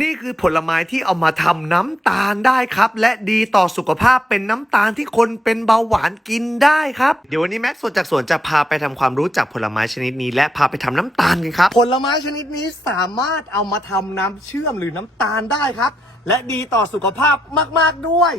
นี่คือผลไม้ที่เอามาทำน้ำตาลได้ครับ และดีต่อสุขภาพเป็นน้ำตาลที่คนเป็นเบาหวานกินได้ครับเดี๋ยววันนี้แม็กซ์สดจากสวนจะพาไปทำความรู้จักผลไม้ชนิดนี้ และพาไปทำน้ำตาลกันครับผลไม้ชนิดนี้สามารถเอามาทำน้ำเชื่อมหรือน้ำตาลได้ครับ และดีต่อสุขภาพมาก ๆด้วย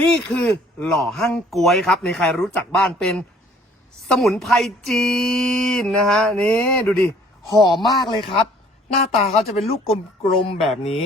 นี่คือหล่อหั่งกล้วยครับในใครรู้จักบ้านเป็นสมุนไพรจีนนะฮะนี่ดูดิหอมมากเลยครับ หน้าตาเขาจะเป็นลูกกลมๆแบบนี้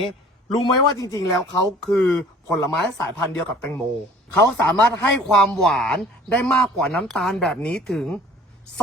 รู้ไหมว่าจริงๆ แล้วเขาคือผลไม้สายพันธุ์เดียวกับแตงโม เขาสามารถให้ความหวานได้มากกว่าน้ำตาลแบบนี้ถึง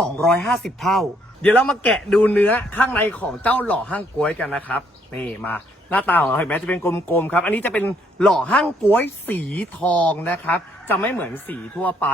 250 เท่า เดี๋ยวเรามาแกะดูเนื้อข้างในของเจ้าหล่อห้างกล้วยกันนะครับ นี่มา หน้าตาของเห็นไหมจะเป็นกลมๆครับ อันนี้จะเป็นหล่อห้างกล้วยสีทองนะครับ จะไม่เหมือนสีทั่วไป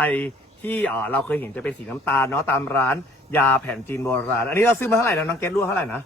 ที่เราเคยเห็นจะเป็นสีน้ำตาลเนาะตามร้าน ยาแผนจีนโบราณ อันนี้เราซื้อมาเท่าไหร่นะน้องเกดลูกเท่าไหร่นะ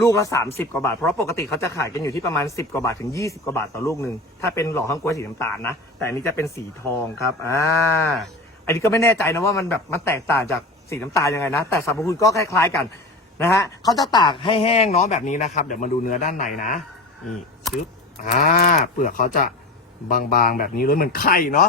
ลูกละ 30 กว่าบาท เพราะปกติเขาจะขายกันอยู่ที่ประมาณ 10 กว่าบาทถึง 20 กว่าบาทต่อลูกหนึ่งถ้าเป็นหล่อข้างกล้วยสีน้ำตาลนะ แต่อันนี้จะเป็นสีทองครับอ่าอันนี้ก็ไม่แน่ใจนะว่ามันแบบมันแตกต่างจากสีน้ำตาลยังไงนะ แต่สรรพคุณก็คล้าย ๆกันนะฮะเขาจะตากให้แห้งเนาะแบบนี้นะครับ เดี๋ยวมาดูเนื้อด้านในนะนี่ชึบอ่าเปลือกเขาจะบางๆแบบนี้เลยเหมือนไข่เนาะ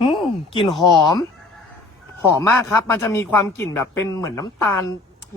อืมกลิ่นหอม หอมมากครับ มันจะมีความกลิ่นแบบเป็นเหมือนน้ำตาล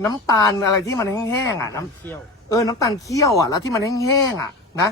น้ำตาลอะไรที่มันแห้งๆอะน้ำ เคี่ยว เออน้ำตาลเคี่ยวอะ แล้วที่มันแห้งๆอะ นะ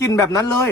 กลินแบบนั้นเลย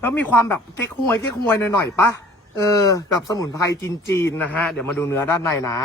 แล้วมีความแบบเก๊กฮวยเก๊กฮวยหน่อยๆปะเออแบบสมุนไพรจีนๆนะฮะ เดี๋ยวมาดูเนื้อด้านในนะ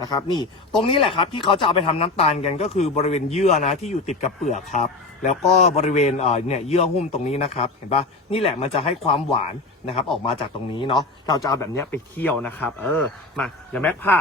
นะครับ นี่ ตรงนี้แหละครับ ที่เขาจะเอาไปทำน้ำตาลกันก็คือบริเวณเยื่อนะ ที่อยู่ติดกับเปลือกครับ แล้วก็บริเวณเอ่อเนี่ยเยื่อหุ้มตรงนี้นะครับ เห็นปะนี่แหละมันจะให้ความหวานนะครับ ออกมาจากตรงนี้เนาะเราจะเอาแบบเนี้ยไปเคี่ยวนะครับ เออมาเดี๋ยวแม็กผ่า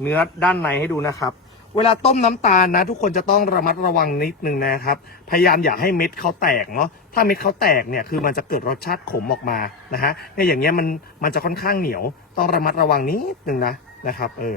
เนื้อด้านในให้ดูนะครับ เวลาต้มน้ำตาลนะ ทุกคนจะต้องระมัดระวังนิดนึงนะครับ พยายามอย่าให้เม็ดเขาแตกเนาะถ้าเม็ดเขาแตกเนี่ยคือมันจะเกิดรสชาติขมออกมานะฮะเนี่ยอย่างเงี้ยมันมันจะค่อนข้างเหนียว ต้องระมัดระวังนิดนึงนะนะครับ เออ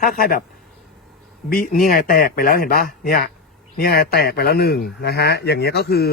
ถ้าใครแบบบีนี่ไงแตกไปแล้วเห็นปะเนี่ยนี่ไงแตกไปแล้วหนึ่งนะฮะอย่างเงี้ยก็คือ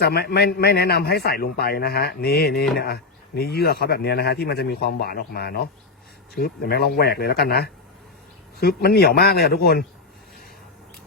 จะไม่ไม่ไม่แนะนำให้ใส่ลงไปนะฮะนี่นี่เนี่ยนี่เยื่อเขาแบบเนี้ยนะฮะที่มันจะมีความหวานออกมาเนาะ ชึบเดี๋ยวแม่ลองแหวกเลยแล้วกันนะคือมันเหนียวมากเลยอะทุกคน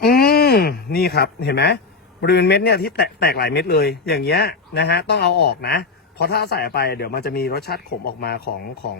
อืมนี่ครับ เห็นไหมบริเวณเม็ดเนี่ยที่แตกแตกหลายเม็ดเลย อย่างเงี้ยนะฮะ ต้องเอาออกนะ เพราะถ้าใส่ไปเดี๋ยวมันจะมีรสชาติขมออกมาของของ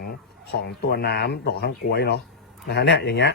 ของตัวน้ำดอกข้างกล้วยเนาะนะฮะเนี่ยอย่างเงี้ย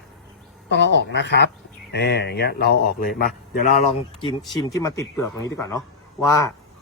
ต้องเอาออกนะครับเอออย่างเงี้ยเราออกเลยมา เดี๋ยวเราลองกินชิมที่มันติดเปลือกตรงนี้ดีกว่าเนาะว่า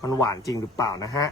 มันหวานจริงหรือเปล่านะฮะ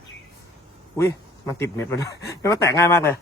อุ้ยมันติดเม็ดมาด้วยมันแตกง่ายมากเลย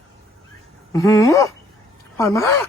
หือหวานมาก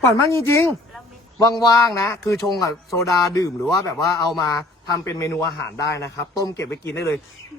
หวานมากจริงแล้วมีๆว่างๆนะ คือชงกับโซดาดื่มหรือว่าแบบว่าเอามาทำเป็นเมนูอาหารได้นะครับ ต้มเก็บไว้กินได้เลย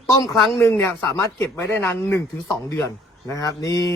ต้มครั้งหนึ่งเนี่ยสามารถเก็บไว้ได้นาน1นถึงสเดือนนะครับ นี่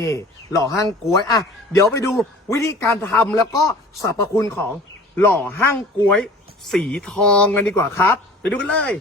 หล่อห้างกล้วยอะเดี๋ยวไปดูวิธีการทำแล้วก็สรรพคุณของหล่อห้างกล้วย สีทองกันดีกว่าครับ ไปดูกันเลย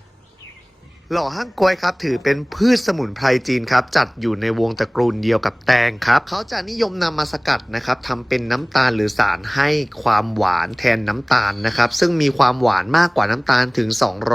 หล่อห้างกล้วยครับถือเป็นพืชสมุนไพรจีนครับจัดอยู่ในวงตระกูลเดียวกับแตงครับเขาจะนิยมนำมาสกัดนะครับทำเป็นน้ำตาลหรือสารให้ความหวานแทนน้ำตาลนะครับซึ่งมีความหวานมากกว่าน้ำตาลถึง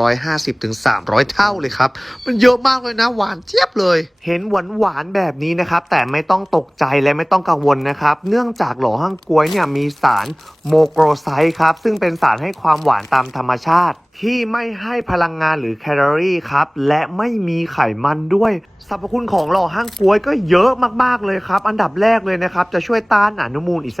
250ถึง300 เท่าเลยครับมันเยอะมากเลยนะหวานเจี๊ยบเลย เห็นหวานหวานแบบนี้นะครับแต่ไม่ต้องตกใจและไม่ต้องกังวลนะครับเนื่องจากหล่อห้างกล้วยเนี่ยมีสารโมโกรไซต์ครับซึ่งเป็นสารให้ความหวานตามธรรมชาติ ที่ไม่ให้พลังงานหรือแคลอรี่ครับ และไม่มีไขมันด้วยสรรพคุณของหล่อห้างกล้วยก็เยอะมากๆเลยครับ อันดับแรกเลยนะครับ จะช่วยต้านอนุมูลอิส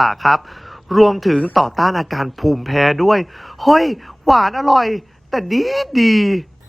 ระครับ รวมถึงต่อต้านอาการภูมิแพ้ด้วย เฮ้ย หวานอร่อย แต่ดีดี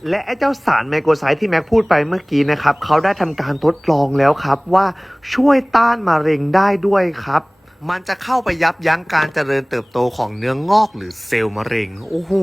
และไอ้เจ้าสารไมโครไซต์ที่แม็กพูดไปเมื่อกี้นะครับเขาได้ทำการทดลองแล้วครับว่าช่วยต้านมะเร็งได้ด้วยครับ มันจะเข้าไปยับยั้งการเจริญเติบโตของเนื้องอกหรือเซลล์มะเร็ง โอ้โห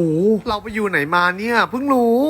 เราไปอยู่ไหนมาเนี่ยเพิ่งรู้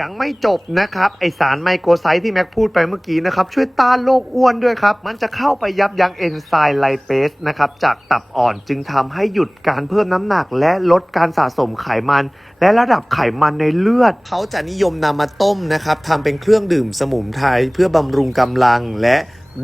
ยังไม่จบนะครับ ไอสารไมโครไซต์ที่แม็กพูดไปเมื่อกี้นะครับ ช่วยต้านโรคอ้วนด้วยครับ มันจะเข้าไปยับยั้งเอนไซม์ไลเปสนะครับ จากตับอ่อนจึงทำให้หยุดการเพิ่มน้ำหนัก และลดการสะสมไขมัน และระดับไขมันในเลือด เขาจะนิยมนำมาต้มนะครับทำเป็นเครื่องดื่มสมุนไพรเพื่อบำรุงกำลังและ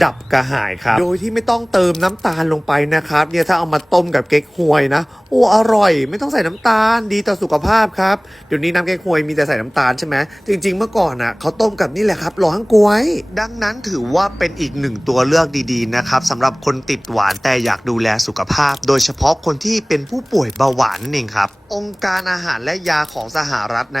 ดับกระหายครับ โดยที่ไม่ต้องเติมน้ำตาลลงไปนะครับ เนี่ยถ้าเอามาต้มกับเก๊กฮวยนะ โอ้อร่อย ไม่ต้องใส่น้ำตาลดีต่อสุขภาพครับ เดี๋ยวนี้น้ำเก๊กฮวยมีแต่ใส่น้ำตาลใช่ไหมจริง ๆ เมื่อก่อนอะเขาต้มกับนี่แหละครับหล่อฮั่งกวย ดังนั้นถือว่าเป็นอีกหนึ่งตัวเลือกดีๆนะครับสำหรับคนติดหวานแต่อยากดูแลสุขภาพ โดยเฉพาะคนที่เป็นผู้ป่วยเบาหวานนั่นเองครับองค์การอาหารและยาของสหรัฐน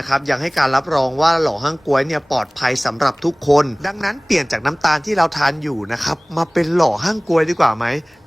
ะครับยังให้การรับรองว่าหล่อฮั่งกวยเนี่ยปลอดภัยสำหรับทุกคน ดังนั้นเปลี่ยนจากน้ำตาลที่เราทานอยู่นะครับ มาเป็นหล่อฮั่งกลวยดีกว่าไหม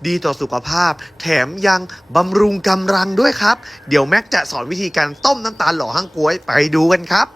ดีต่อสุขภาพ แถมยังบำรุงกำลังด้วยครับ เดี๋ยวแม็กจะสอนวิธีการต้มน้ำตาลหล่อฮั่งกลวยไปดูกันครับ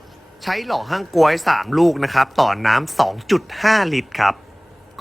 ใช้หล่อฮั่งกลวย 3 ลูกนะครับ ต่อน้ำ2.5 ลิตรครับ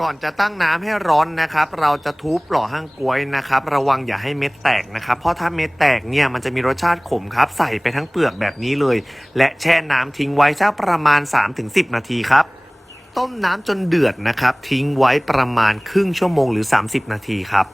ก่อนจะตั้งน้ำให้ร้อนนะครับ เราจะทุบหล่อห้างกล้วยนะครับ ระวังอย่าให้เม็ดแตกนะครับ เพราะถ้าเม็ดแตกเนี่ยมันจะมีรสชาติขมครับ ใส่ไปทั้งเปลือกแบบนี้เลย และแช่น้ำทิ้งไว้สักประมาณ 3-10 นาทีครับ ต้มน้ำจนเดือดนะครับ ทิ้งไว้ประมาณครึ่งชั่วโมงหรือ 30 นาทีครับ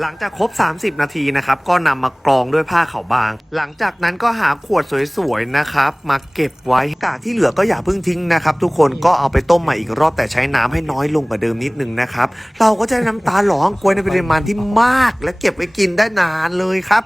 หลังจากครบ 30 นาทีนะครับ ก็นำมากรองด้วยผ้าขาวบาง หลังจากนั้นก็หาขวดสวยๆนะครับ มาเก็บไว้กากที่เหลือก็อย่าเพิ่งทิ้งนะครับ ทุกคนก็เอาไปต้มใหม่อีกรอบแต่ใช้น้ำให้น้อยลงกว่าเดิมนิดนึงนะครับ เราก็จะได้น้ำตาลหล่องกล้วยในปริมาณที่มาก และเก็บไว้กินได้นานเลยครับ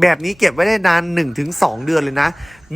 แบบนี้เก็บไว้ได้นาน1-2 เดือนเลยนะ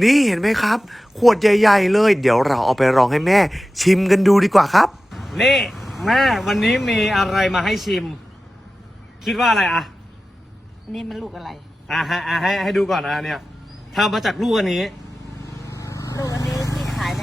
นี่เห็นไหมครับ ขวดใหญ่ ๆ เลย เดี๋ยวเราเอาไปรองให้แม่ ชิมกันดูดีกว่าครับ นี่แม่วันนี้มีอะไรมาให้ชิม คิดว่าอะไรอะอันนี่มันลูกอะไร อะให้อะให้ให้ดูก่อนนะเนี่ยทำมาจากลูกอันนี้ ลูกอันนี้ที่ขายใน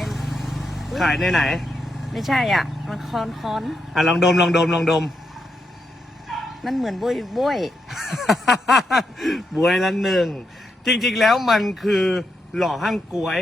ขายในไหนไม่ใช่อะ มันคอนคอน อะลองดมลองดมลองดม มันเหมือนบุ้ยบุ้ยบวยละหนึ่ง จริง ๆ แล้วมันคือหล่อห้างกล้วย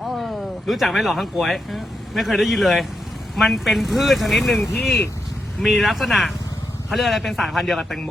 เออ รู้จักไหมหล่อห้างกล้วยฮะไม่เคยได้ยินเลย มันเป็นพืชชนิดหนึ่งที่มีลักษณะเขาเรียกอะไรเป็นสายพันธุ์เดียวกับแตงโม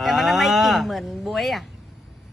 แต่มันทำไมอ่ากกลิ่นเหมือนบุ้ยอะ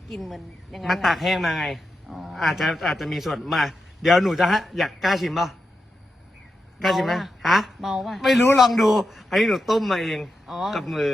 กลิ่นเหมือนยังไงมันตากแห้งมาไงอ๋อออาจจะอาจจะมีส่วนมา เดี๋ยวหนูจะฮะอยากกล้าชิมป่ะ กล้าชิมไหมฮะ เมาป่ะ ไม่รู้ลองดู อันนี้หนูต้มมาเองอ๋อ กับมือ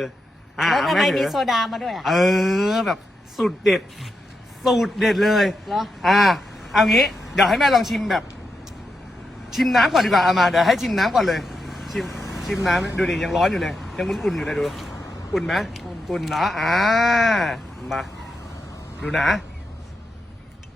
อะแล้วทำไมเอามีถือโซดามาด้วยอะเออแบบสูตรเด็ด สูตรเด็ดเลย เหรอ อ่า เอางี้ เดี๋ยวให้แม่ลองชิมแบบ ชิมน้ำก่อนดีกว่าเอามา เดี๋ยวให้ชิมน้ำก่อนเลย ชิม ชิมน้ำดูดิยังร้อนอยู่เลย ยังอุ่นๆอยู่เลยดู อุ่นไหมอุ่น อุ่นเนาะอ่า มา ดูนะ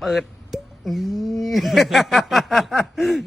เปิดนี่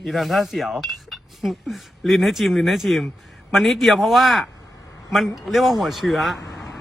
อีทำท่าเสียว ลินให้ชิมลินให้ชิม มันนิดเดียวเพราะว่ามันเรียกว่าหัวเชื้อ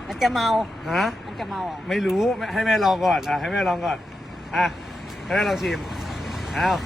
มันจะเมา ฮะ มันจะเมาอะไม่รู้ไม่ให้แม่ลองก่อนอะให้แม่ลองก่อนอะให้แม่ลองชิมอ้าว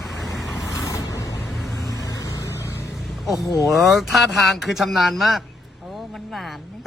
โอ้โหท่าทางคือชำนาญมาก โอ้มันหวานนี่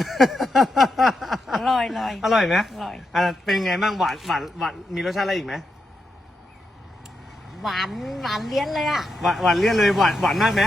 อร่อยอร่อยอร่อยไหมอร่อย อะเป็นไงบ้างหวานหวานหวานมีรสชาติอะไรอีกไหม หวานหวานเลี้ยนเลยอะ หวานหวานเลี่ยนเลยหวานหวานมากไหม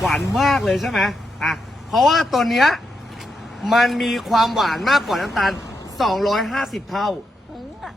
หวานมากเลยใช่ไหมอะเพราะว่าตัวเนี้ยมันมีความหวานมากกว่าน้ำตาล 250 เท่าปึ้งอะ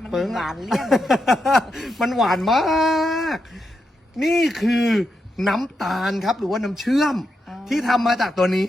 มันปึ้งหวานเลี้ยน มันหวานมาก นี่คือน้ำตาลครับ หรือว่าน้ำเชื่อมอ๋อที่ทำมาจากตัวนี้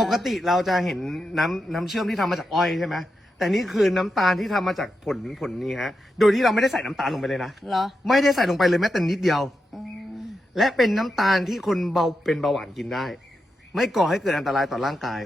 ปกติเราจะเห็นน้ำน้ำเชื่อมที่ทำมาจากอ้อยใช่ไหม แต่นี่คือน้ำตาลที่ทำมาจากผลผลนี้ฮะ โดยที่เราไม่ได้ใส่น้ำตาลลงไปเลยนะ เหรอไม่ได้ใส่ลงไปเลยแม้แต่นิดเดียว อืมและเป็นน้ำตาลที่คนเบาเป็นเบาหวานกินได้ ไม่ก่อให้เกิดอันตรายต่อร่างกาย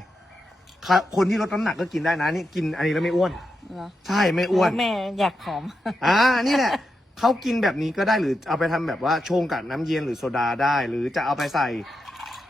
ค่ะคนที่ลดน้ำหนักก็กินได้นะนี่กินอันนี้แล้วไม่อ้วน เหรอใช่ไม่อ้วนแม่อยากผอม อ่านี่แหละ เขากินแบบนี้ก็ได้หรือเอาไปทำแบบว่าชงกับน้ำเย็นหรือโซดาได้ หรือจะเอาไปใส่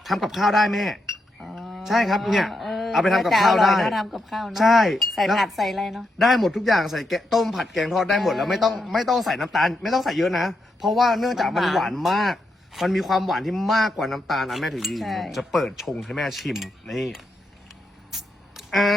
ทำกับข้าวได้แม่ อ๋อใช่ครับเนี่ยออ เอาไปทำกับข้าวได้ จะอร่อยนะทำกับข้าวเนาะใช่ใส่แล้ว ผัดใส่อะไรเนาะ ได้หมดทุกอย่างใส่แกะต้มผัดแกงทอดได้หมดแล้วไม่ต้องไม่ต้องใส่น้ำตาล ไม่ต้องใส่เยอะนะ เพราะว่าเนื่องจากมันหวานมาก มันมีความหวานที่มากกว่าน้ำตาลนะแม่ถือดีจะเปิดชงให้แม่ชิมนี่อ่า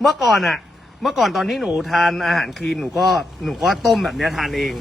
เมื่อก่อนอะเมื่อก่อนตอนที่หนูทานอาหารคลีนหนูก็หนูก็ต้มแบบเนี้ยทานเอง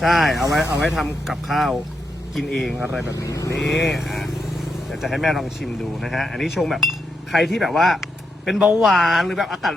ใช่เอาไว้เอาไว้ทำกับข้าวกินเองอะไรแบบนี้นี่อะเดี๋ยว จะให้แม่ลองชิมดูนะฮะ อันนี้ชงแบบใครที่แบบว่าเป็นเบาหวานหรือแบบอากาศ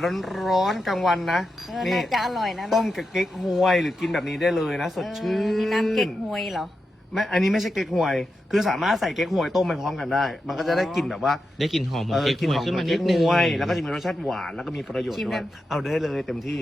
ร้อนๆกลางวันนะเออนี่น่าจะอร่อยนะต้มกับเก๊กฮวยหรือกินแบบนี้ได้เลยนะสดชื่เออนี่น้ำเก๊กฮวยเหรอ ไม่ อันนี้ไม่ใช่เก๊กฮวย คือสามารถใส่เก๊กฮวยต้มไปพร้อมกันได้ มันก็จะได้กลิ่นแบบว่าได้กลิ่นหอมขเอองอเค้กกลิ่นหวยหอมขึ้นขมาองนิเก๊ดกนึฮงวย แล้วก็จะมีรสชาติหวาน แล้วก็มีประโยชน์ชิมด้วยนะเอาได้เลยเต็มที่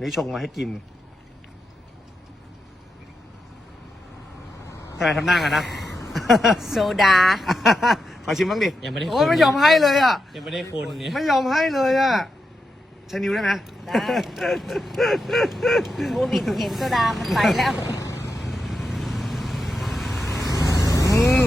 นี่ชงมาให้กินทำไมทำหน้ากันนะ โซดา ขอชิมบ้างดิ ยังไม่ได้โอ้คนยไม่ยอมให้เลยอะ ยังไม่ได้คนเนี่ยไม่ยอมให้เลยอะ ใช้นิ้วได้ไหมได้ โควิดเห็นโซดา มันไปแล้ว อืม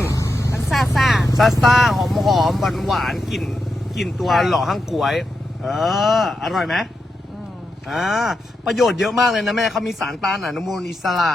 มันซ่าซ่าซาซ่าหอมหอมหวานหวานๆกลิ่นกลิ่นตัวใช่หล่อห้างกล้วย เออ อร่อยไหมๆอืมอ่าประโยชน์เยอะมากเลยนะแม่เขามีสารต้านอนุมูลอิสระ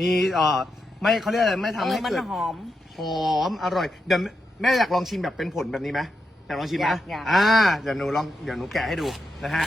มีเอ่อ ไม่เขาเรียกอะไรไม่ทำเอให้อมันเกิดหอม หอมอร่อยเดี๋ยวแม่อยากลองชิมแบบเป็นผลแบบนี้ไหมอยากลองชิมไหมอยากอยาก อ่าเดี๋ยวหนูลองเดี๋ยวหนูแกะให้ดูนะฮะ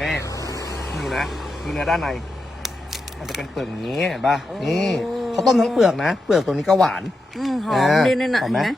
นี่ดูนะดูเนื้อด้านใน มันจะเป็นเปลือกอย่างนี้เห็นป่ะนี่เขาต้มทั้งเปลือกนะ เปลือกตัวนี้ก็หวาน อืมหอมอ่าด้วยนั่นน่ะหอมเห็ไหมนไหม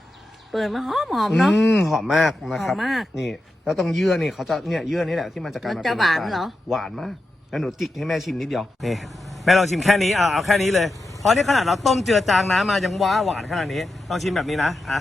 เปิดมาหอมหอมเนาะ อืมหอมมากนะครับ หอมมากนี่ แล้วตรงเยื่อนี่เขาจะเนี่ยเยื่อนี่แหละที่มันจะกลายมันมาจะเป็นหวานำตลเหรอ หวานมาก แล้วหนูจิกให้แม่ชิมนิดเดียวนี่แม่ลองชิมแค่นี้อ่าเอาแค่นี้เลย เพราะนี่ขนาดเราต้มเจือจางน้ำมายังว้าหวานขนาดนี้ลองชิมแบบนี้นะอะ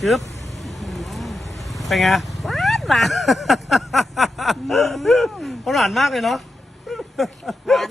ชึบเป็นไงหวานหวานมันหวานมากเลยเนาะหวาน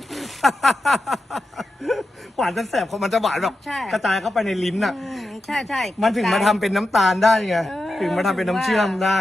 หวานจนแสบมันจะหวานแบบใช่กระจายเข้าไปในลิ้นอะอืมใช่ใช่มันถึงมาทำเป็นน้ำตาลได้ไงเออถึงมาทำเป็นน้ำถึงว่าเชื่อมได้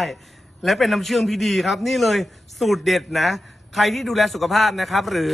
และเป็นน้ำเชื่อมที่ดีครับ นี่เลยสูตรเด็ดนะ ใครที่ดูแลสุขภาพนะครับ หรือ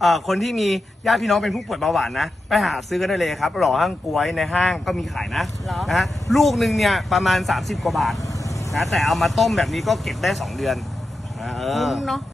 เอ่อคนที่มีญาติพี่น้องเป็นผู้ป่วยเบาหวานนะ ไปหาซื้อกันได้เลยครับหล่อห้างกล้วยในห้างก็มีขายนะเหรอ นะฮะลูกหนึ่งเนี่ยประมาณ 30 กว่าบาทนะแต่เอามาต้มแบบนี้ก็เก็บได้ 2 เดือนนะเออ คุ้มเนาะ